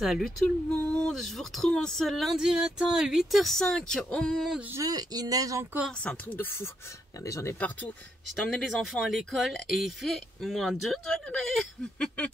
Salut tout le monde, je vous retrouve en ce lundi matin à 8h05. Oh mon dieu, il neige encore, c'est un truc de fou. Regardez, j'en ai partout. J'ai emmené les enfants à l'école et il fait moins 2 degrés.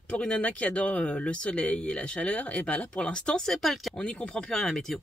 pour une nana qui adore euh, le soleil et la chaleur, et ben là pour l'instant c'est pas le cas. On n'y comprend plus rien à la météo.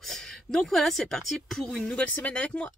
Donc voilà, c'est parti pour une nouvelle semaine avec moi.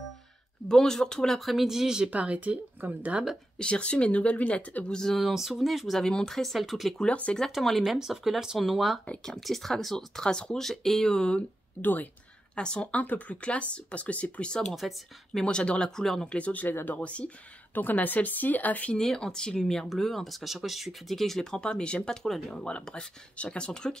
Bon, je vous retrouve l'après-midi, j'ai pas arrêté, comme d'hab. J'ai reçu mes nouvelles lunettes. Vous vous en souvenez, je vous avais montré celles toutes les couleurs. C'est exactement les mêmes, sauf que là, elles sont noires, avec un petit strass, strass rouge et euh, doré. Elles sont un peu plus classe, parce que c'est plus sobre en fait. Mais moi, j'adore la couleur, donc les autres, je les adore aussi. Donc on a celle-ci, affinée, anti-lumière bleue, hein, parce qu'à chaque fois, je suis critiquée, je les prends pas, mais j'aime pas trop la lumière. Voilà, bref, chacun son truc.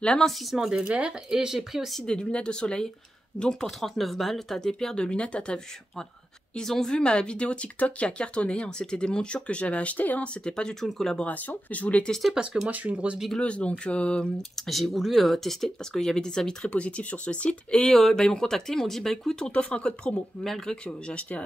L'amincissement des verres, et j'ai pris aussi des lunettes de soleil. Donc pour 39 balles, t'as des paires de lunettes à ta vue. Voilà. Ils ont vu ma vidéo TikTok qui a cartonné. Hein. C'était des montures que j'avais achetées. Hein. C'était pas du tout une collaboration. Je voulais tester parce que moi, je suis une grosse bigleuse. Donc, euh, j'ai voulu euh, tester parce qu'il y avait des avis très positifs sur ce site. Et euh, bah, ils m'ont contacté. Ils m'ont dit, bah écoute, on t'offre un code promo. Malgré que j'ai acheté...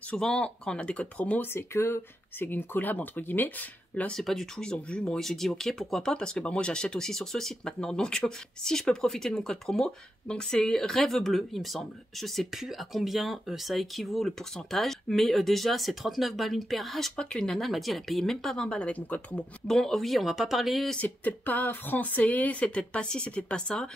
souvent, quand on a des codes promo, c'est que c'est une collab, entre guillemets. Là, c'est pas du tout. Ils ont vu. Bon, j'ai dit ok, pourquoi pas Parce que bah, moi, j'achète aussi sur ce site maintenant. Donc, si je peux profiter de mon code promo, donc c'est rêve bleu, il me semble. Je sais plus à combien euh, ça équivaut le pourcentage, mais euh, déjà, c'est 39 balles une paire. Ah, je crois qu'une nana m'a dit elle a payé même pas 20 balles avec mon code promo. Bon, oui, on va pas parler. C'est peut-être pas français, c'est peut-être pas ci, c'est peut-être pas ça,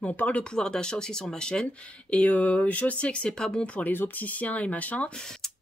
mais on parle de pouvoir d'achat aussi sur ma chaîne. Et euh, je sais que c'est pas bon pour les opticiens et machin.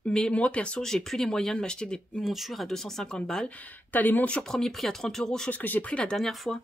Mais moi, perso, j'ai plus les moyens de m'acheter des montures à 250 balles. T'as les montures premier prix à 30 euros, chose que j'ai pris la dernière fois.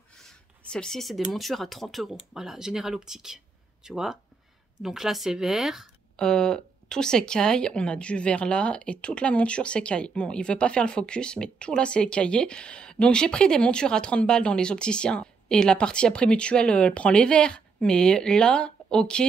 Celle-ci, c'est des montures à 30 euros. Voilà, Général Optique. Tu vois? Donc là, c'est vert. Euh, tout s'écaille. On a du vert là. Et toute la monture s'écaille. Bon, il veut pas faire le focus, mais tout là, c'est écaillé. Donc j'ai pris des montures à 30 balles dans les opticiens. Et la partie après mutuelle, elle prend les verts. Mais là, ok,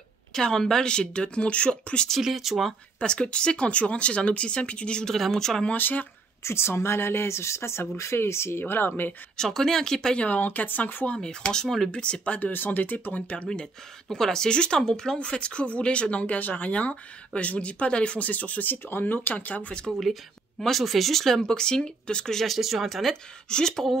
40 balles, j'ai d'autres montures plus stylées, tu vois. Parce que tu sais, quand tu rentres chez un opticien puis tu dis je voudrais la monture la moins chère, tu te sens mal à l'aise. Je sais pas, ça vous le fait. Si, voilà, mais j'en connais un qui paye en 4-5 fois, mais franchement, le but, c'est pas de s'endetter pour une paire de lunettes. Donc voilà, c'est juste un bon plan. Vous faites ce que vous voulez. Je n'engage à rien. Euh, je vous dis pas d'aller foncer sur ce site. En aucun cas, vous faites ce que vous voulez. Moi, je vous fais juste l'unboxing de ce que j'ai acheté sur Internet, juste pour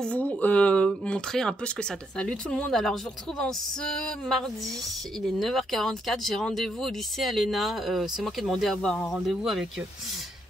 vous euh, montrer un peu ce que ça donne. Salut tout le monde, alors je vous retrouve en ce mardi, il est 9h44, j'ai rendez-vous au lycée Alena, euh, c'est moi qui ai demandé à avoir un rendez-vous avec... Euh,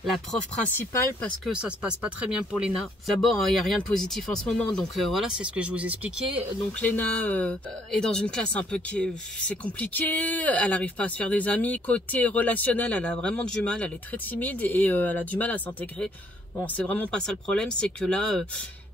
la prof principale parce que ça se passe pas très bien pour Léna. D'abord, il n'y a rien de positif en ce moment, donc euh, voilà, c'est ce que je vous expliquais. Donc Léna euh, est dans une classe un peu qui c'est compliqué, elle arrive pas à se faire des amis. Côté relationnel, elle a vraiment du mal, elle est très timide et euh, elle a du mal à s'intégrer. Bon, c'est vraiment pas ça le problème, c'est que là,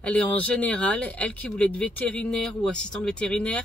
elle est en général, elle qui voulait être vétérinaire ou assistante vétérinaire,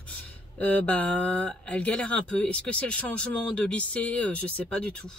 bah, elle galère un peu. Est-ce que c'est le changement de lycée? Je sais pas du tout.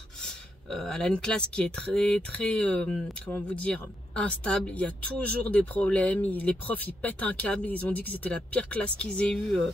Euh, elle a une classe qui est très très euh, comment vous dire instable. Il y a toujours des problèmes. les profs ils pètent un câble. Ils ont dit que c'était la pire classe qu'ils aient eu euh,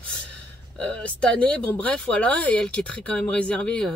cette année. Bon bref voilà. Et elle qui est très quand même réservée,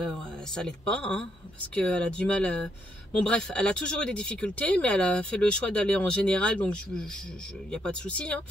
ça l'aide pas hein, parce qu'elle a du mal. à... Bon bref, elle a toujours eu des difficultés, mais elle a fait le choix d'aller en général, donc il n'y a pas de souci. Hein.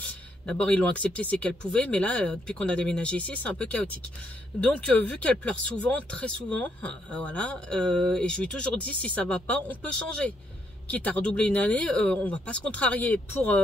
D'abord, ils l'ont accepté, c'est qu'elle pouvait, mais là, euh, depuis qu'on a déménagé ici, c'est un peu chaotique. Donc, euh, vu qu'elle pleure souvent, très souvent, euh, voilà, et je lui ai toujours dit, si ça va pas, on peut changer. Quitte à redoubler une année, on va pas se contrarier pour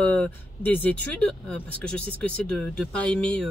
des études, parce que je sais ce que c'est de ne pas aimer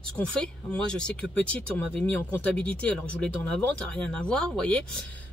ce qu'on fait. Moi, je sais que petite, on m'avait mis en comptabilité alors que je voulais dans la vente, rien à voir, vous voyez.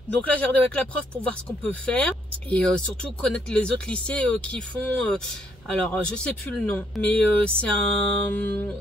Donc là, j'ai regardé avec la prof pour voir ce qu'on peut faire et surtout connaître les autres lycées qui font alors, euh, je sais plus le nom, mais euh, c'est un,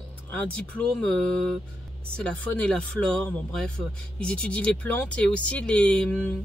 diplôme, euh, c'est la faune et la flore. Bon, bref, ils étudient les plantes et aussi les, mm,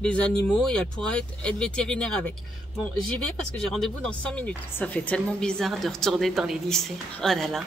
les animaux et elle pourra être, être vétérinaire avec. Bon, j'y vais parce que j'ai rendez-vous dans 5 minutes. Ça fait tellement bizarre de retourner dans les lycées. Oh là là.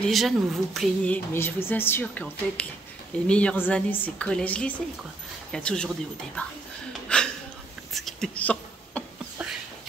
Les jeunes, vous vous plaignez, mais je vous assure qu'en fait, les, les meilleures années, c'est collège-lycée, quoi. Il y a toujours des hauts débats. Parce qu'il y a des gens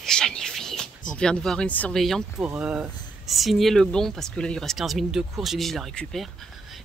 on vient de voir une surveillante pour euh, signer le bon parce que là il reste 15 minutes de cours. J'ai dit je la récupère.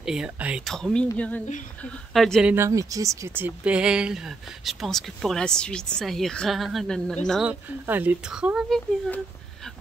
Et euh, elle est trop mignonne. Elle dit Alena, mais qu'est-ce que t'es belle. Je pense que pour la suite ça ira. Nanana. Elle est trop mignonne.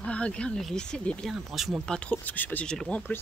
Ah, regarde le lycée, il est bien. Bon, je monte pas trop parce que je sais pas si j'ai le droit en plus.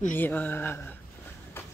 Mais euh,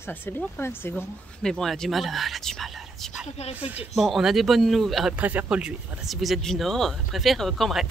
ça c'est bien quand même, c'est grand. Mais bon, elle a du mal, elle a du mal, elle a du mal. Je préférais Paul. Bon, on a des bonnes nouvelles. Euh, préfère Paul. Voilà, si vous êtes du Nord, euh, préfère Cambrai.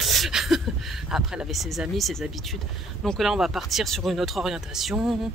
Après, elle avait ses amis, ses habitudes. Donc là, on va partir sur une autre orientation.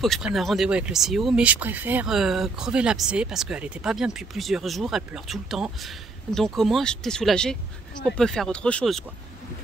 Faut que je prenne un rendez-vous avec le CEO, mais je préfère euh, crever l'abcès parce qu'elle était pas bien depuis plusieurs jours. Elle pleure tout le temps. Donc au moins, t'es soulagée. On peut faire autre chose, quoi.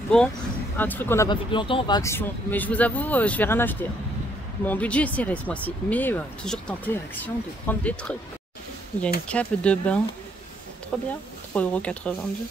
Bon, un truc qu'on n'a pas vu depuis longtemps, on va à Action. Mais je vous avoue, euh, je vais rien acheter. hein. Mon budget est serré ce mois-ci. Mais euh, toujours tenté à Action de prendre des trucs. Il y a une cape de bain. Trop bien. 3,82€.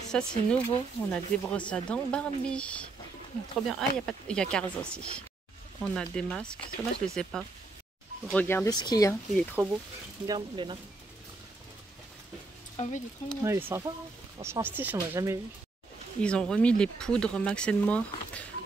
Ça, c'est nouveau. On a des brosses à dents Barbie. Trop bien. Ah, il y a, pas... il y a Cars aussi. On a des masques. Ceux-là, je les ai pas. Regardez ce qu'il y a. Il est trop beau. Regarde, il est là. Ah oui, il est trop. Ouais, il est sympa. Hein. Franchement, stitch, on n'a jamais vu. Ils ont remis les poudres Max More.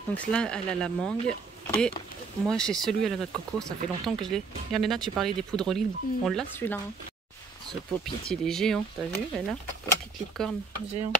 Donc là, elle a la mangue. Et moi, j'ai celui à la noix de coco. Ça fait longtemps que je l'ai. Regarde, Léna, tu parlais des poudres libres. Mm. On l'a celui-là. hein. Ce popit, il est géant. T'as vu, Léna Popit licorne, géant.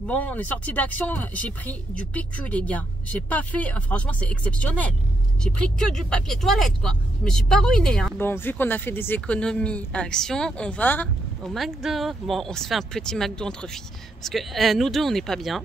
Bon, on est sorti d'action. J'ai pris du PQ, les gars. J'ai pas fait. euh, Franchement, c'est exceptionnel. J'ai pris que du papier toilette, quoi. Je me suis pas ruinée. Hein. Bon, vu qu'on a fait des économies à Action, on va au McDo. Bon, on se fait un petit McDo entre filles. Parce que euh, nous deux, on n'est pas bien.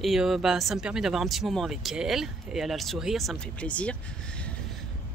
Et euh, bah, ça me permet d'avoir un petit moment avec elle. Et elle a le sourire, ça me fait plaisir.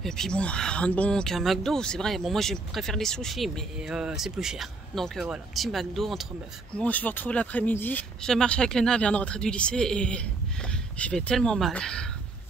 Et puis bon, rien de bon qu'un McDo, c'est vrai. Bon, moi, je préfère les sushis, mais euh, c'est plus cher. Donc voilà, petit McDo entre meufs. Bon, je vous retrouve l'après-midi. Je marche avec elle vient de rentrer du lycée et je vais tellement mal.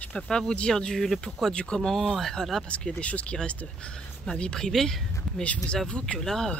Je peux pas vous dire le pourquoi du comment, voilà, parce qu'il y a des choses qui restent ma vie privée. Mais je vous avoue que là,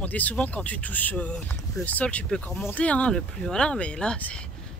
on dit souvent quand tu touches euh, le sol, tu peux qu'en monter, hein, le plus voilà. Mais là,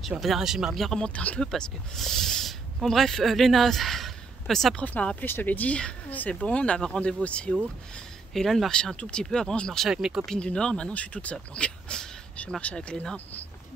j'aimerais bien, j'aimerais bien remonter un peu parce que. Bon bref, euh, Léna, euh, sa prof m'a rappelé, je te l'ai dit, c'est bon, on avait rendez-vous au CEO. Et là, elle marchait un tout petit peu. Avant, je marchais avec mes copines du Nord. Maintenant, je suis toute seule. Donc, je marche avec Léna.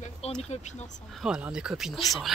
Bah, On est copines ensemble. Voilà, on est copines ensemble.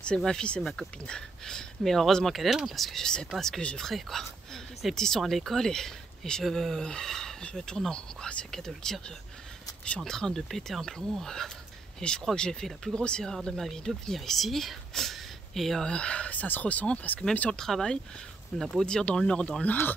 C'est ma fille, c'est ma copine. Mais heureusement qu'elle est là parce que je sais pas ce que je ferai quoi. Les petits sont à l'école et, et je, je tourne en quoi. C'est le cas de le dire. Je, je suis en train de péter un plomb euh, et je crois que j'ai fait la plus grosse erreur de ma vie de venir ici. Et euh, ça se ressent parce que même sur le travail, on a beau dire dans le nord, dans le nord,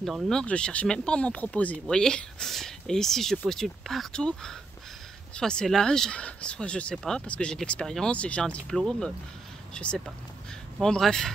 dans le nord, je cherche même pas à m'en proposer, vous voyez. Et ici, je postule partout. Soit c'est l'âge, soit je sais pas, parce que j'ai de l'expérience et j'ai un diplôme, je sais pas. Bon bref,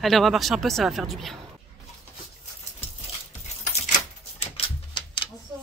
allez on va marcher un peu, ça va faire du bien.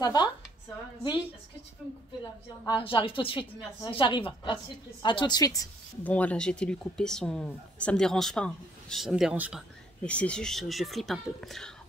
Ça va Ça va, Oui. Est-ce que tu peux me couper la viande Ah, j'arrive tout de suite. Merci. J'arrive. Merci, Priscilla. À tout de suite. Bon voilà, j'ai été lui couper son. Ça me dérange pas. hein. Ça me dérange pas. Mais c'est juste, je flippe un peu.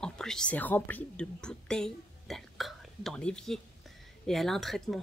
En plus, c'est rempli de bouteilles d'alcool dans l'évier. Et elle a un traitement.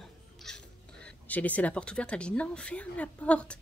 J'ai laissé la porte ouverte. Elle dit non, ferme la porte.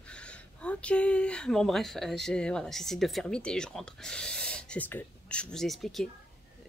Ok. Bon bref, euh, j'ai- voilà, j'essaie de faire vite et je rentre. C'est ce que je vous ai expliqué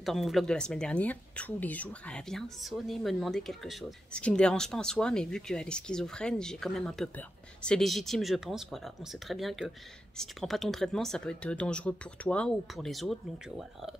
dans mon vlog de la semaine dernière. Tous les jours, elle vient sonner, me demander quelque chose. Ce qui me dérange pas en soi, mais vu qu'elle est schizophrène, j'ai quand même un peu peur. C'est légitime, je pense. Voilà, on sait très bien que si tu prends pas ton traitement, ça peut être dangereux pour toi ou pour les autres. Donc euh, voilà.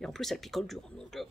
Et en plus, elle picole dur. Donc euh,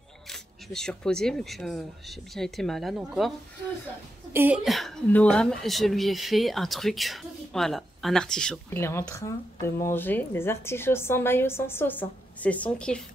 je me suis reposée vu que euh, j'ai bien été malade encore. Et Noam, je lui ai fait un truc. Voilà, un artichaut. Il est en train de manger des artichauts sans maillot, sans sauce. hein. C'est son kiff.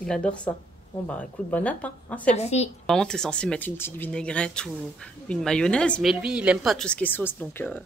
Il adore ça. Bon bah écoute, bon app, hein. Hein, c'est bon. T'es censé mettre une petite vinaigrette ou une mayonnaise, mais lui, il aime pas tout ce qui est sauce, donc... euh,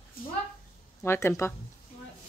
Ouais, t'aimes pas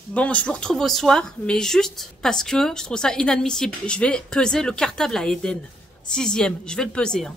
Bon, je vous retrouve au soir, mais juste parce que je trouve ça inadmissible. Je vais peser le cartable à Eden. Sixième, je vais le peser. hein.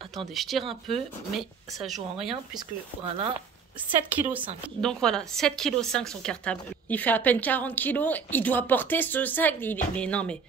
Attendez, je tire un peu, mais ça joue en rien, puisque voilà, 7,5 kg. Donc voilà, 7,5 kg son cartable. Il fait à peine 40 kg, il doit porter ce sac. Il est- Mais non, mais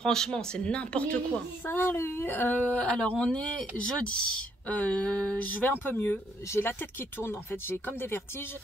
franchement, c'est n'importe quoi. Salut, euh, alors on est jeudi. Euh, je vais un peu mieux. J'ai la tête qui tourne en fait. J'ai comme des vertiges,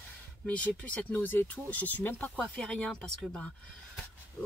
mais j'ai plus cette nausée et tout. Je suis même pas coiffée rien parce que ben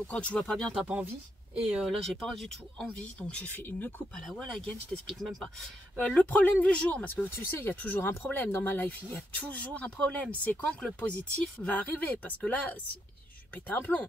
quand tu vas pas bien, t'as pas envie. Et euh, là, j'ai pas du tout envie, donc j'ai fait une coupe à la wall again. Je t'explique même pas. Le problème du jour, parce que tu sais, il y a toujours un problème dans ma life. Il y a toujours un problème. C'est quand que le positif va arriver, parce que là, si- je vais péter un plomb.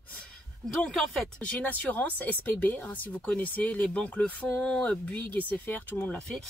Donc en fait, j'ai une assurance SPB, hein, si vous connaissez, les banques le font, euh, Bouygues, SFR, tout le monde l'a fait.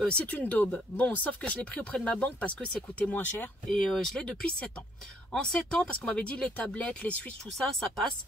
Euh, c'est une daube. Bon, sauf que je l'ai pris auprès de ma banque parce que c'est coûté moins cher et euh, je l'ai depuis 7 ans. En 7 ans, parce qu'on m'avait dit les tablettes, les switches, tout ça, ça passe.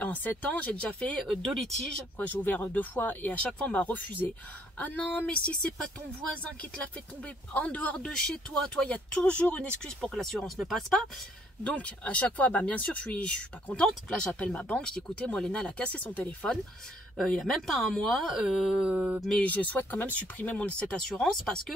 En 7 ans, j'ai déjà fait euh, deux litiges. J'ai ouvert deux fois et à chaque fois, on m'a refusé. Ah non, mais si c'est pas ton voisin qui te l'a fait tomber en dehors de chez toi, toi, il y a toujours une excuse pour que l'assurance ne passe pas. Donc, à chaque fois, bah, bien sûr, je suis, suis pas contente. Là, j'appelle ma banque. Je dis, écoutez, moi, Léna, elle a cassé son téléphone. Euh, il a même pas un mois. euh, mais je souhaite quand même supprimer mon, cette assurance parce que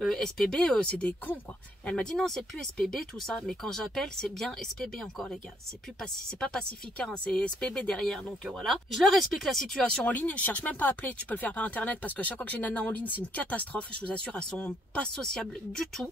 euh, SPB, euh, c'est des cons, quoi. Elle m'a dit, non, c'est plus SPB, tout ça. Mais quand j'appelle, c'est bien SPB encore, les gars. C'est plus pas Pacifica, hein, c'est SPB derrière. Donc, voilà. Je leur explique la situation en ligne. Je cherche même pas à appeler. Tu peux le faire par Internet parce que chaque fois que j'ai nana en ligne, c'est une catastrophe. Je vous assure, elles sont pas sociables du tout.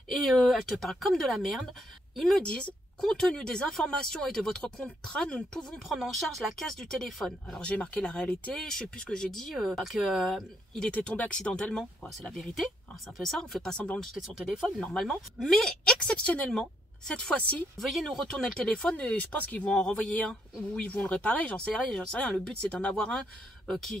Et elles te parlent comme de la merde. Ils me disent, compte tenu des informations et de votre contrat, nous ne pouvons prendre en charge la casse du téléphone. Alors j'ai marqué la réalité, je sais plus ce que j'ai dit, euh, que euh, il était tombé accidentellement. C'est la vérité, hein, c'est un peu ça. On fait pas semblant de jeter son téléphone normalement, mais exceptionnellement. Cette fois-ci, veuillez nous retourner le téléphone et je pense qu'ils vont en renvoyer un ou ils vont le réparer. J'en sais rien. J'en sais rien. Le but c'est d'en avoir un euh, qui,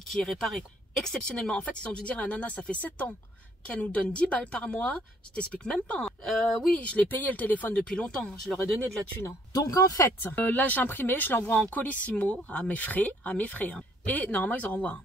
qui est réparé. Exceptionnellement, en fait, ils ont dû dire à la nana, ça fait 7 ans qu'elle nous donne 10 balles par mois. Je t'explique même pas. hein. Euh, oui, je l'ai payé le téléphone depuis longtemps. Je leur ai donné de la thune. hein. Donc en fait, euh, là j'ai imprimé, je l'envoie en colissimo à mes frais, à mes frais. hein. Et normalement ils en renvoient.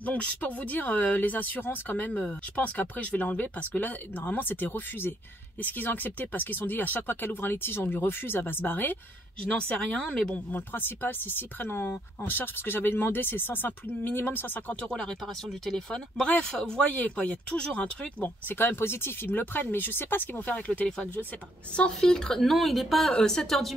Donc juste pour vous dire, euh, les assurances quand même, euh, je pense qu'après je vais l'enlever parce que là normalement c'était refusé. Est-ce qu'ils ont accepté parce qu'ils sont dit à chaque fois qu'elle ouvre un litige on lui refuse, elle va se barrer Je n'en sais rien, mais bon, bon, le principal c'est s'ils prennent en, charge parce que j'avais demandé c'est 105 minimum 150 euros la réparation du téléphone. Bref, voyez quoi, il y a toujours un truc. Bon, c'est quand même positif, ils me le prennent, mais je sais pas ce qu'ils vont faire avec le téléphone, je ne sais pas. Sans filtre, non, il n'est pas 7h du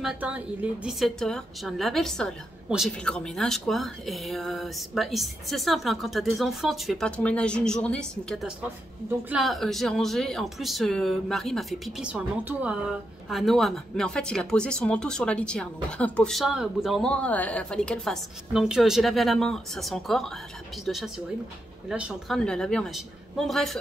matin, il est 17h. Je viens de laver le sol. Bon, j'ai fait le grand ménage, quoi. Et euh, c'est bah, c'est simple, hein, quand t'as des enfants, tu fais pas ton ménage une journée, c'est une catastrophe. Donc là, euh, j'ai rangé. En plus, euh, Marie m'a fait pipi sur le manteau à, à Noam. Mais en fait, il a posé son manteau sur la litière. Donc, pauvre chat, au bout d'un moment, il fallait qu'elle fasse. Donc, j'ai lavé à la main, ça sent encore. Ah, La piste de chat, c'est horrible. Et là, je suis en train de la laver en machine. Bon, bref,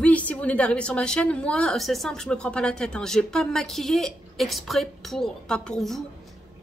oui, si vous venez d'arriver sur ma chaîne, moi, c'est simple, je me prends pas la tête. Hein. J'ai pas maquillé exprès pour, pas pour vous,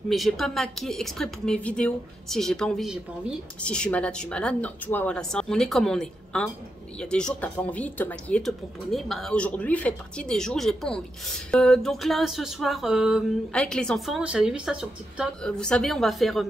mais j'ai pas maquillé exprès pour mes vidéos. Si j'ai pas envie, j'ai pas envie. Si je suis malade, je suis malade. Non, tu vois, voilà, ça. On est comme on est, hein. Il y a des jours, t'as pas envie de te maquiller, te pomponner. Bah, aujourd'hui, fait partie des jours où j'ai pas envie. Euh, donc là, ce soir, euh, avec les enfants, j'avais vu ça sur TikTok. Euh, vous savez, on va faire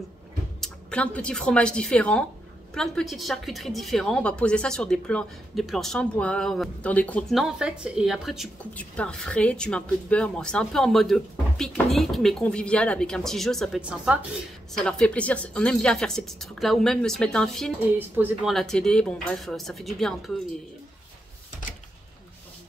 plein de petits fromages différents. Plein de petites charcuteries différentes. On va poser ça sur des, plans, des planches en bois, dans des contenants en fait. Et après, tu coupes du pain frais, tu mets un peu de beurre. Bon, c'est un peu en mode pique-nique, mais convivial avec un petit jeu, ça peut être sympa. Ça leur fait plaisir. On aime bien faire ces petits trucs-là, ou même se mettre un film et se poser devant la télé. Bon, bref, euh, ça fait du bien un peu. Et...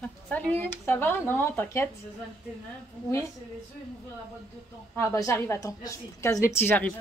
Salut, ça va? Non, t'inquiète. Oui. Ah bah j'arrive, attends. Merci. Casse les petits, j'arrive.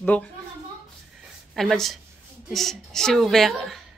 Bon. Elle m'a dit, j'ai ouvert.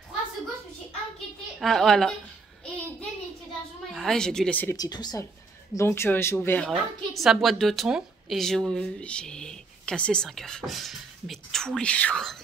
3 secondes, je me suis inquiétée. Ah, voilà. Ah j'ai dû laisser les petits tout seuls. Donc euh, j'ai ouvert euh, sa boîte de thon et j'ai j'ai cassé 5 œufs. Mais tous les jours,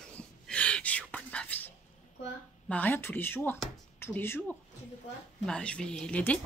je suis au bout de ma vie. Quoi? Bah rien, tous les jours. Tous les jours. Tu veux quoi? Bah je vais l'aider.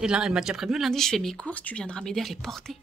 Et là, elle m'a déjà prévenu, lundi je fais mes courses, tu viendras m'aider à les porter.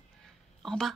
En bas.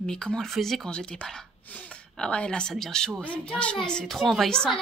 Mais comment elle faisait quand j'étais pas là? Ah ouais, là ça devient chaud, ça devient chaud, c'est trop envahissant.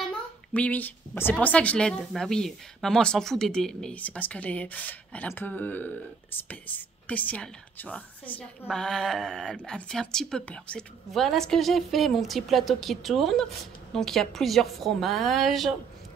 Oui, oui. Bah, c'est pour ça que je l'aide. Bah oui, maman, elle s'en fout d'aider, mais c'est parce qu'elle est, elle est un peu euh, spé- spéciale, tu vois. Bah, elle, elle me fait un petit peu peur, c'est tout. Voilà ce que j'ai fait, mon petit plateau qui tourne. Donc il y a plusieurs fromages.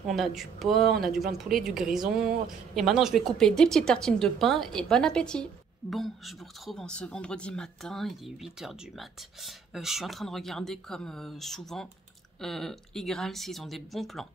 On a du porc, on a du blanc de poulet, du grison. Et maintenant, je vais couper des petites tartines de pain et bon appétit. Bon, je vous retrouve en ce vendredi matin, il est 8h du mat. Euh, je suis en train de regarder comme euh, souvent euh, Igral s'ils ont des bons plans.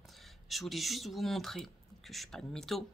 Je voulais juste vous montrer que je suis pas de mytho.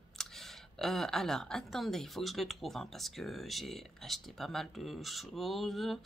Euh, alors, attendez, il faut que je le trouve hein, parce que j'ai acheté pas mal de choses.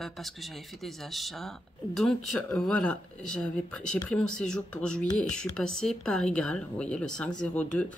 euh, parce que j'avais fait des achats. Donc voilà, j'ai pris mon séjour pour juillet et je suis passée par Igral, vous voyez le 502.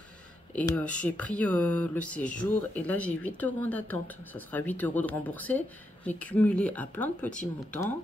Et euh, j'ai pris euh, le séjour et là j'ai 8 euros en attente. Ça sera 8 euros de remboursé, mais cumulé à plein de petits montants.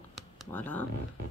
Voilà.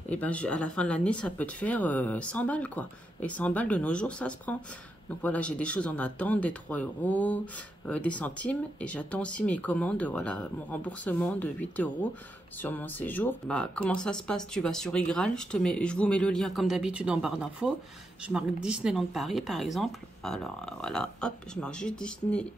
Et ben à la fin de l'année, ça peut te faire euh, 100 balles quoi. Et 100 balles de nos jours, ça se prend. Donc voilà, j'ai des choses en attente, des 3 euros, euh, des centimes. Et j'attends aussi mes commandes, voilà, mon remboursement de 8 euros sur mon séjour. Bah, comment ça se passe? Tu vas sur Igral, je, je vous mets le lien comme d'habitude en barre d'infos. Je marque Disneyland Paris par exemple. Alors voilà, hop, je marque juste Disney.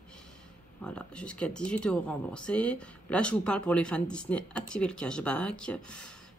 Voilà, jusqu'à 18 euros remboursés. Là, je vous parle pour les fans Disney, activez le cashback.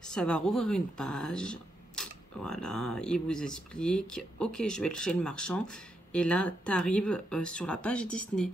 Ça va rouvrir une page. Voilà, il vous explique. Ok, je vais chez le marchand. Et là, tu arrives euh, sur la page Disney.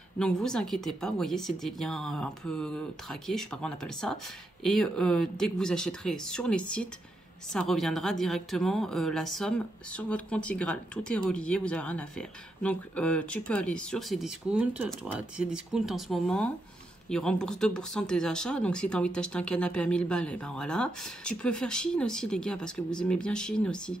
Donc, vous inquiétez pas, vous voyez, c'est des liens euh, un peu traqués, je sais pas comment on appelle ça. Et euh, dès que vous achèterez sur les sites, ça reviendra directement la somme sur votre compte Igral. Tout est relié, vous n'avez rien à faire. Donc, tu peux aller sur ces discounts. Toi, ces discounts en ce moment, ils remboursent 2% de tes achats. Donc, si tu as envie d'acheter un canapé à 1000 balles, eh ben voilà. Tu peux faire Chine aussi, les gars, parce que vous aimez bien Chine aussi.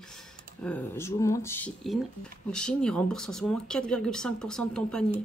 Euh, je vous montre Shein. Donc Shein, il rembourse en ce moment 4,5% de ton panier.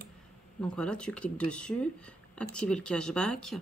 Donc voilà, tu cliques dessus, activer le cashback.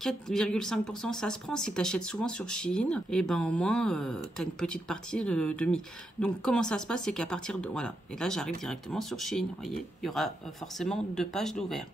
4,5%, ça se prend. Si tu achètes souvent sur Shein, et eh ben au moins, euh, tu as une petite partie de demi. Donc comment ça se passe? C'est qu'à partir de... Voilà, et là j'arrive directement sur Shein. Vous voyez, il y aura euh, forcément deux pages d'ouvert.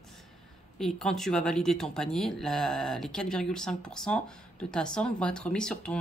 Et quand tu vas valider ton panier, les 4,5% de ta somme vont être mis sur ton,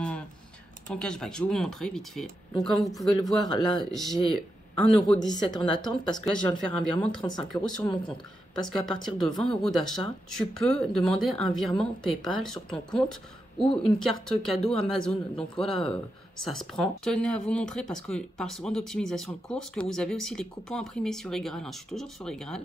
ton cashback. Je vais vous montrer vite fait. Donc comme vous pouvez le voir, là j'ai 1,17€ en attente parce que là je viens de faire un virement de 35 euros sur mon compte. Parce qu'à partir de 20 euros d'achat, tu peux demander un virement PayPal sur ton compte ou une carte cadeau Amazon. Donc voilà, euh, ça se prend. Je tenais à vous montrer, parce que je parle souvent d'optimisation de course, que vous avez aussi les coupons imprimés sur Igral. Hein. Je suis toujours sur Igral.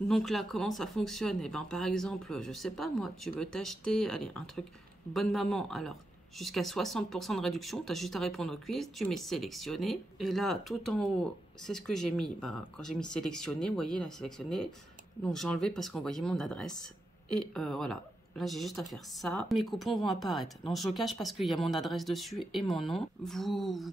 Donc là, comment ça fonctionne? Eh ben, par exemple, je sais pas moi, tu veux t'acheter, allez, un truc bonne maman. Alors, jusqu'à 60% de réduction. Tu as juste à répondre au quiz, tu mets sélectionné. Et là, tout en haut, c'est ce que j'ai mis. Bah, quand j'ai mis sélectionné, vous voyez, là, sélectionné. Donc j'ai enlevé parce qu'on voyait mon adresse. Et euh, voilà, là j'ai juste à faire ça. Mes coupons vont apparaître. Donc je cache parce qu'il y a mon adresse dessus et mon nom. Vous, vous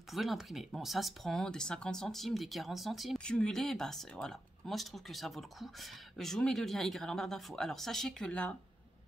pouvez l'imprimer. Bon, ça se prend des 50 centimes, des 40 centimes. Cumulé, bah voilà. Moi je trouve que ça vaut le coup. Je vous mets le lien Y en barre d'infos. Alors sachez que là,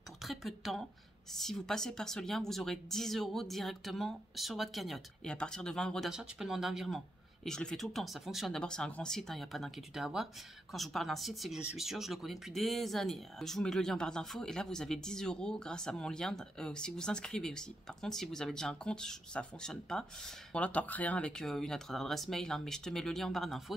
pour très peu de temps, si vous passez par ce lien, vous aurez 10 euros directement sur votre cagnotte. Et à partir de 20 euros d'achat, tu peux demander un virement. Et je le fais tout le temps, ça fonctionne. D'abord, c'est un grand site, il hein, n'y a pas d'inquiétude à avoir. Quand je vous parle d'un site, c'est que je suis sûre, je le connais depuis des années. Euh, je vous mets le lien en barre d'infos et là, vous avez 10 euros grâce à mon lien euh, si vous inscrivez aussi. Par contre, si vous avez déjà un compte, ça fonctionne pas. Bon, là, tu en crées un avec euh, une autre adresse mail, hein, mais je te mets le lien en barre d'infos,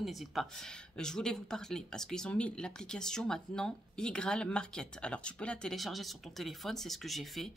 n'hésite pas. je voulais vous parler parce qu'ils ont mis l'application maintenant Igral Market. Alors, tu peux la télécharger sur ton téléphone, c'est ce que j'ai fait.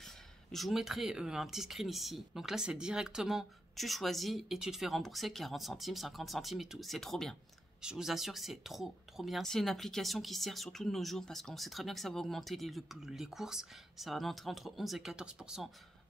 Je vous mettrai un petit screen ici. Donc là, c'est directement tu choisis et tu te fais rembourser 40 centimes, 50 centimes et tout. C'est trop bien. Je vous assure c'est trop, trop bien. C'est une application qui sert surtout de nos jours parce qu'on sait très bien que ça va augmenter les, courses. Ça va entrer entre 11 et 14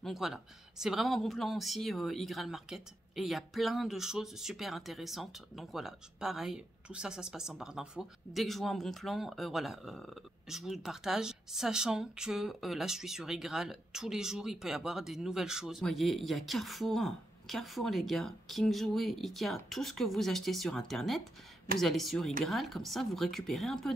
donc voilà, c'est vraiment un bon plan aussi, euh, Igral Market. Et il y a plein de choses super intéressantes. Donc voilà, pareil, tout ça, ça se passe en barre d'infos. Dès que je vois un bon plan, euh, voilà, euh, je vous le partage. Sachant que là, je suis sur Igral, tous les jours, il peut y avoir des nouvelles choses. Vous voyez, il y a Carrefour, Carrefour les gars, King Jouet, Ikea, tout ce que vous achetez sur Internet, vous allez sur Igral, comme ça vous récupérez un peu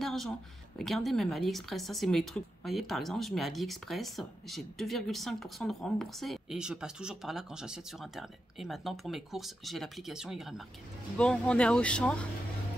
d'argent. Regardez même AliExpress, ça c'est mes trucs. Vous voyez par exemple, je mets AliExpress, j'ai 2,5% de remboursé et je passe toujours par là quand j'achète sur Internet. Et maintenant pour mes courses, j'ai l'application Igral Market. Bon, on est à Auchan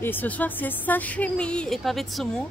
et ce soir c'est sashimi et pavé de saumon.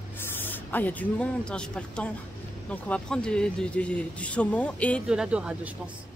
Ah, il y a du monde, hein, j'ai pas le temps. Donc on va prendre du saumon et de la dorade, je pense.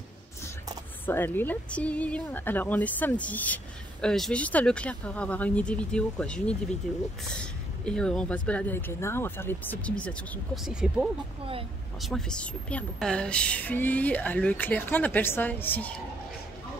Salut la team Alors on est samedi. Euh, je vais juste à Leclerc pour avoir une idée vidéo quoi. J'ai une idée vidéo. Et euh, on va se balader avec Lena, on va faire les optimisations sur course. Il fait beau, hein ouais. Franchement, il fait super beau. Euh, je suis à Leclerc. Comment on appelle ça ici?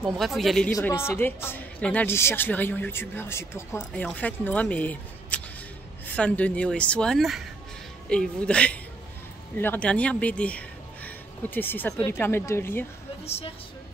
Bon, bref, où il y a les livres et les CD. Lena, elle dit cherche le rayon youtubeur. Je dis pourquoi? Et en fait, Noam est fan de Neo et Swan. Et il voudrait leur dernière BD. Écoutez, si ça peut lui permettre de lire.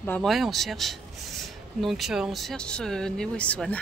Bah ouais, on cherche. Donc euh, on cherche euh, Neo et Swan.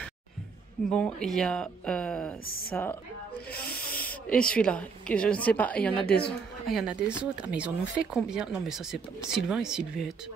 Bon, il y a euh, ça. Et celui-là, je ne sais pas. Il y en a des autres. Ah, il y en a des autres. Ah, mais ils en ont fait combien? Non, mais ça c'est pas. Sylvain et Sylvette.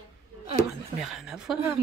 Ah, mais rien à voir.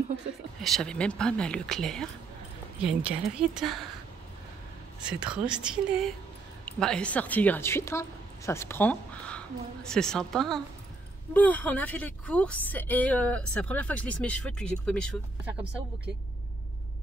je savais même pas, mais à Leclerc, il y a une galerie d'art. C'est trop stylé. Bah, elle est sortie gratuite, hein. Ça se prend. C'est sympa. Hein. Bon, on a fait les courses et euh, c'est la première fois que je lisse mes cheveux depuis que j'ai coupé mes cheveux. On va faire comme ça ou boucler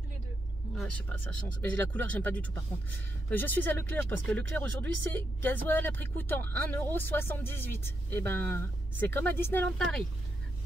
Les deux. Ouais, je sais pas, ça change. Mais la couleur, j'aime pas du tout par contre. Euh, je suis à Leclerc parce que Leclerc aujourd'hui, c'est gasoil à prix coûtant 1,78€. Et eh ben, c'est comme à Disneyland Paris.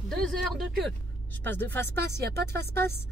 Deux heures de queue. Je passe de face-passe, il n'y a pas de face-passe.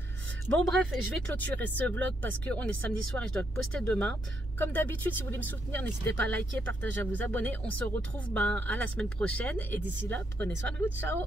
Bon bref, je vais clôturer ce vlog parce qu'on est samedi soir et je dois le poster demain. Comme d'habitude, si vous voulez me soutenir, n'hésitez pas à liker, partager, à vous abonner. On se retrouve ben, à la semaine prochaine. Et d'ici là, prenez soin de vous. Ciao